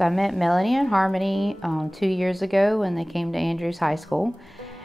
So I met Melody and Harmony um, two years ago when they came to Andrews High School.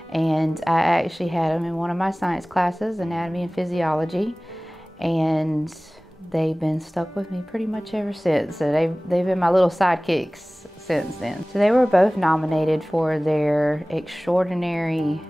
And I actually had them in one of my science classes, anatomy and physiology. And they've been stuck with me pretty much ever since. So they've, they've been my little sidekicks since then. So they were both nominated for their extraordinary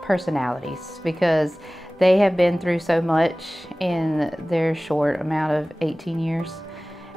personalities because they have been through so much in their short amount of 18 years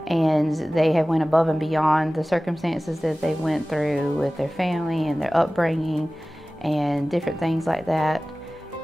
and they have went above and beyond the circumstances that they went through with their family and their upbringing and different things like that.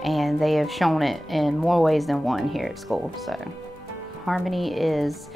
And they have shown it in more ways than one here at school so. Harmony is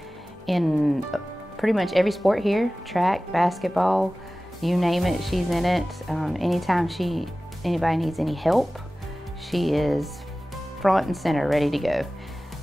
in pretty much every sport here track basketball you name it she's in it. Um, anytime she anybody needs any help she is front and center ready to go.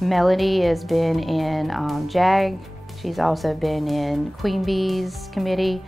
Melody has been in um, JAG She's also been in Queen Bee's committee.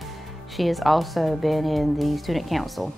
She has also been in the student council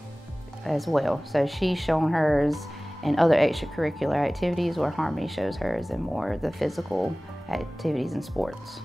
as well. So she's shown hers in other extracurricular activities where Harmony shows hers and more the physical activities and sports.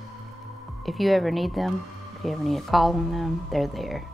If you ever need them, if you ever need to call on them, they're there.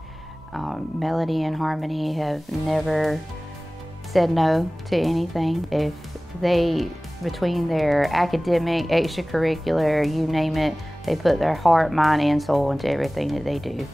Um, Melody and Harmony have never said no to anything. If they, between their academic, extracurricular, you name it, they put their heart, mind, and soul into everything that they do.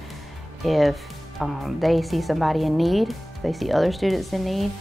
If um, they see somebody in need, they see other students in need,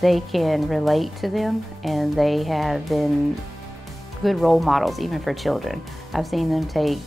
they can relate to them and they have been good role models even for children. I've seen them take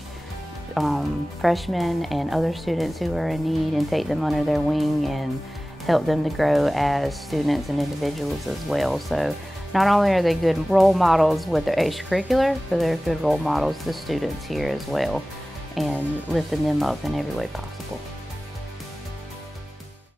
um, freshmen and other students who are in need and take them under their wing and help them to grow as students and individuals as well. So not only are they good role models with their extracurricular, but they're good role models to students here as well and lifting them up in every way possible.